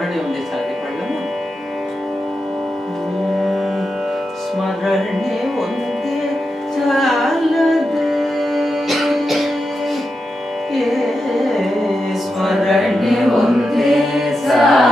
स्मरणे होने सारे पढ़ लो ना। स्मरणे होने चाल दे। स्मरणे होने साल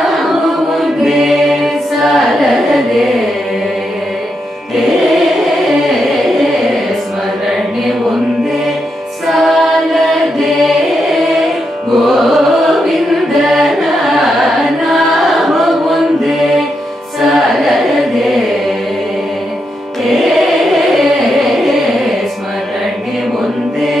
one day.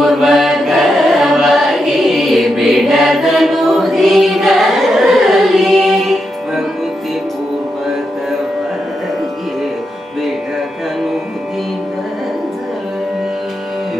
ಪೂರ್ವಕವಾಗಿ ಬಿಡದನು ದಿನದಲ್ಲಿ ಭಕ್ತಿ ಪೂರ್ವಕವಾಗಿ ಬಿಡದನು ದಿನದಲ್ಲಿ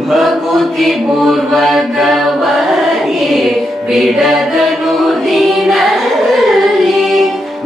ಭಕ್ತಿ ಪೂರ್ವಕವಾಗಿ ಬಿಡದನು ದಿನದಲ್ಲಿ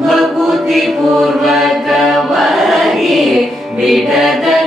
ಭಕ್ತಿ ಪೂರ್ವಕವಾಗಿ ಬಿಡದನು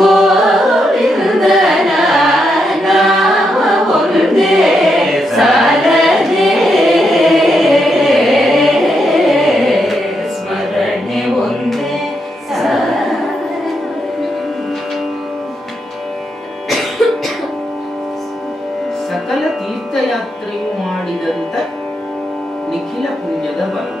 புண்ணியத வரவு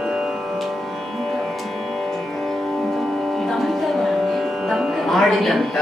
ಮಾಡಿದಂತ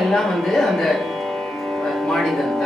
எல்லாம் வந்து அந்த ಮಾಡಿದಂತ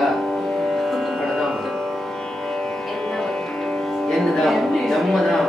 என்னதான் எம்மதான்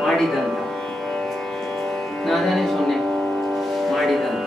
ಮಾಡಿದಂತ நான் தானே சொன்னேன் ಮಾಡಿದಂತ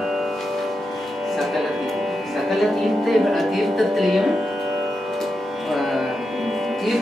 சகல தீர்த்த சகல தீர்த்த தீர்த்தத்திலையும்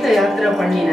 ತೀರ್ಥ ಯಾತ್ರೆ பண்ணின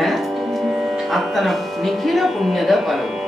அத்தனை நிக்கிற புண்ணியத பலவும்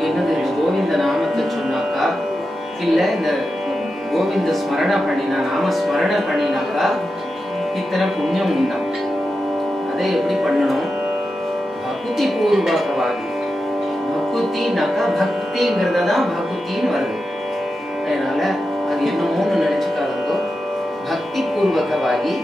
என்னது கோவிந்த நாமத்தை சொன்னாக்கா இல்ல இந்த கோவிந்த ஸ்மரண பண்ணினா நாம ஸ்மரண பண்ணினாக்கா இத்தனை புண்ணியம் உண்டாம் அதை எப்படி பண்ணணும்? பகுதி பூர்வகவாகி பகுத்தினாக்கா பக்திங்கிறத தான் பகுத்தின்னு வருது. அதனால அது என்னமோன்னு நினைச்சுக்காதோ பக்தி பூர்வகவாகி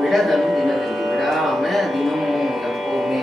விடதலும் தினதல்லி விடாம தினமும் எப்பவுமே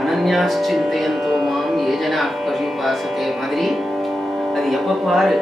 அனன்யாச்சிந்தையந்தோ மாம் ஏஜனா பரிபாசத்தை மாதிரி. அது எப்ப பாரு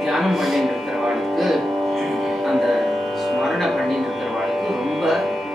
தியானம் பண்ணிட்டு இருக்கிறவாளுக்கு அந்த ஸ்மரண பண்ணிட்டு இருக்கிறவாளுக்கு ரொம்ப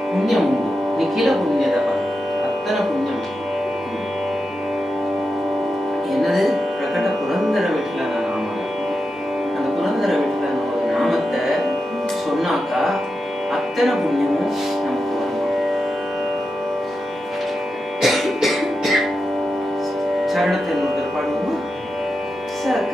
புண்ணியம் உண்டு. நிக்கில புண்ணியதவன் அத்தனை புண்ணியம்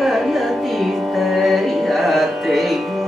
ಕಲತೀತರಿಯಾತ್ರೆಯೂ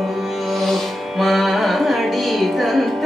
ಮಾಡಿದಂತ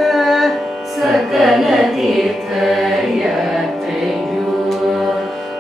ಸಕಲ ತೀರ್ಥಯಾತ್ರೆಯೂ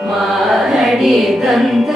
ಮಾಡಿದಂತ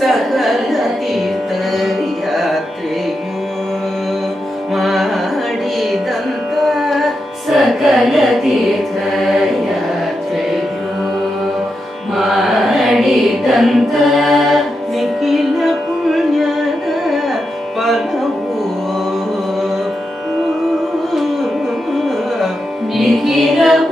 ಸಕಲ ತೀರ್ಥ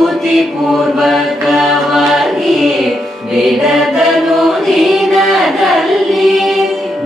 भकुति पूर्वकवाई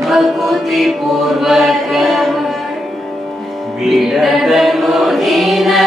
भगुति पूर्वको जीना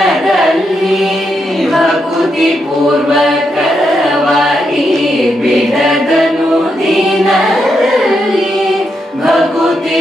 भगुति पूर्व कलवाईनुना भगुति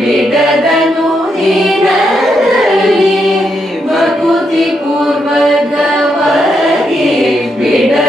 ಬಿಡದನು कलवानु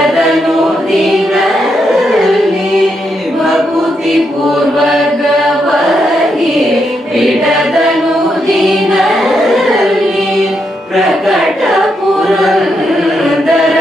ಕರೆದನು ದಿನಲ್ಲಿ ಭಕುತಿ ಪೂರ್ವಗವಾಗಿ ಬಿಡದನು ದಿನಲ್ಲಿ ಪ್ರಕಟ ಪುರಂದರ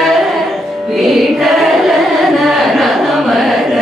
ವಿಠಲನ ರಾಮರ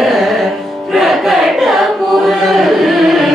ಪ್ರಕಟ ಪುರಂದರ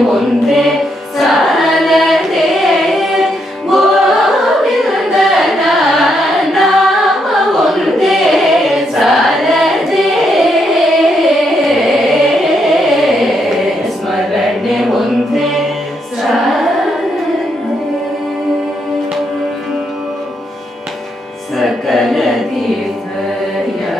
volveré.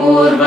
பூர்வ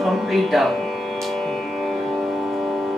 அர்த்தம் கம்ப்ளீட் ஆகும்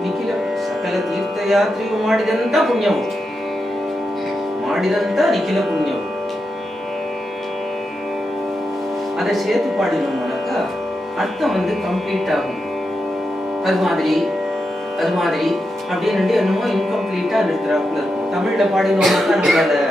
ನಿಖಿಲ ಸಕಲ ತೀರ್ಥಯಾತ್ರೆಯು ಮಾಡಿದಂತ ಪುಣ್ಯವು ಮಾಡಿದಂತ ನಿಖಿಲ ಪುಣ್ಯವು அதை சேர்த்து பாடினோம்னாக்கா அர்த்தம் வந்து கம்ப்ளீட் ஆகும் அது மாதிரி அது மாதிரி அப்படின்னு என்னமோ இன்கம்ப்ளீட்டா நிறுத்துறாப்புல இருக்கும் தமிழ்ல பாடினோம்னாக்கா நம்ம அதை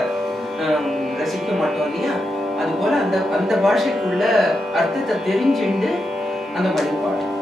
ஆம், ரசிக்க மாட்டோம் இல்லையா அது போல அந்த அந்த பாஷைக்குள்ள அர்த்தத்தை தெரிஞ்சுண்டு அந்த மாதிரி பாடும்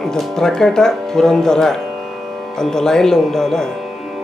இந்த பிரகட புரந்தர அந்த லைனில் உண்டான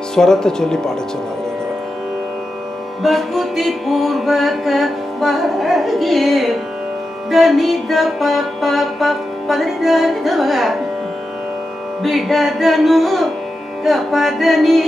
ஸ்வரத்தை சொல்லி பாட சொன்னாங்க இதுல. ಭಕುತಿ ಪೂರ್ವಕ ಬಾಗೆ ಗಣಿತ ಪ ಪ ಪ ಪದನಿದ ಬಿಡದನು ಕಪದನಿ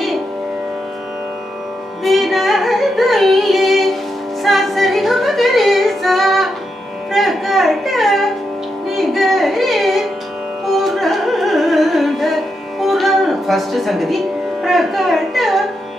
ದಿನದಲ್ಲಿ ஃபர்ஸ்ட் சங்கதி. பிரகட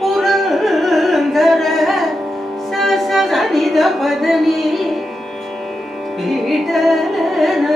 புரந்தர சனித பதனி பீடன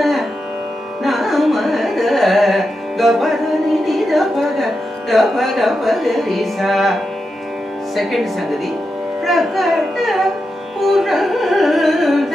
நாமத கபதனி நித பக கபக பகரிசா செகண்ட் சங்கதி. பிரகட ನಿದ ಪದ ಗಪ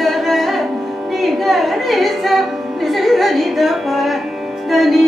ಗಪಗರಿ ಸಾ ಸೆಕೆಂಡ್ ಸಂಗತಿ ಪ್ರಕಟ ಪುರಂದರ ನಿಗರಿಸ ನಿಸರಿದ ನಿದ ಪದನಿ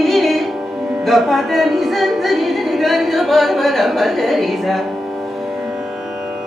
ಗಪದನಿ ಸಂದನಿ ನಿಗರಿಸ ಪದ ಗಪಗರಿ ಸಾ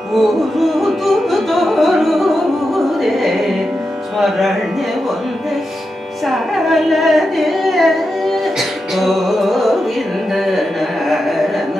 ಗುರು ತೋರುವುದೇ ಸ್ಮರಣೆ ಒಂದೇ ಸಾಲದೆ ಗೋವಿಂದನ ನಾಮದೇ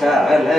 சாலதிலே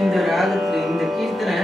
இந்த ராகத்துல இந்த கீர்த்தனை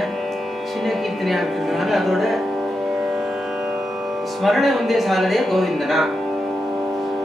சின்ன கீர்த்தனையா இருக்கிறதுனால அதோட ஸ்மரணை வந்தே சாலதே கோவிந்தனா.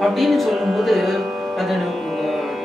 அப்படின்னு சொல்லும்போது அதன்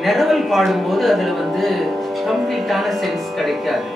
நிரவல் பாடும்போது அதுல வந்து கம்ப்ளீட்டான சென்ஸ் கிடைக்காது.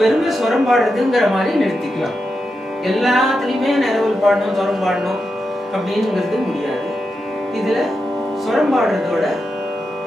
வெறுமே சுரம் பாடுறதுங்கிற மாதிரி நிறுத்திக்கலாம். எல்லாத்துலயுமே நிரவல் பாடணும் சுரம் பாடணும் அப்படிங்கிறது முடியாது. இதுல சுரம் பாடுறதோட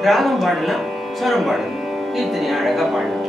ராகம் பாடலாம் சுரம் பாடலாம். கீர்த்தனை அழகா பாடலாம்.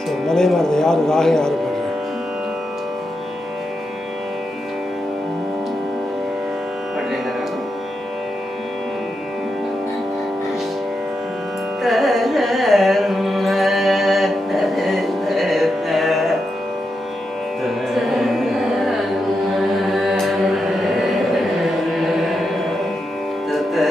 ஸோ மலையமாரது யார் ராகம் யார்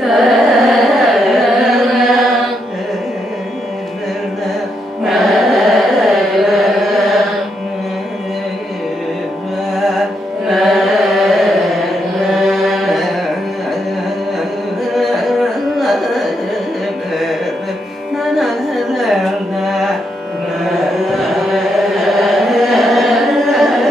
Good.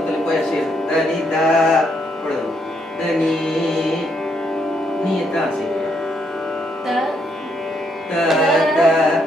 usted le puede decir, Danita, perdón, Dani, Nita, así. Da, da, da,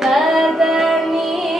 da, Dani,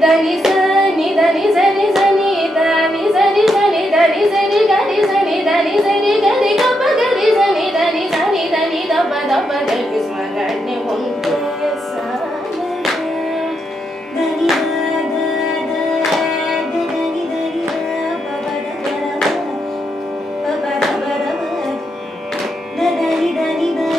Dani, Dani, Dani, Dani, Dani, Dani, Dani, Dani, Dani, Dani, Dani, Dani, Dani,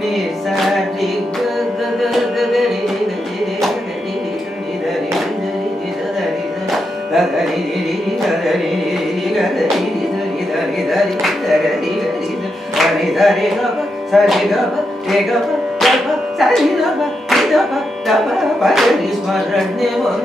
ni sa ri ga ga ga ga ga ri ga ri ri ga ri ri ga ri da ri ga ri da da ri da ga ga ri ri ri ga ga ri ri ri ga ga ri ri da ri da ri da ri da ga ri ga ri da ga ri da ri ga ba sa ri ga ba re ga ba ga ba sa ri ga ba ri ga ba da ba ba ri sma ra ne mon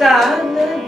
sa na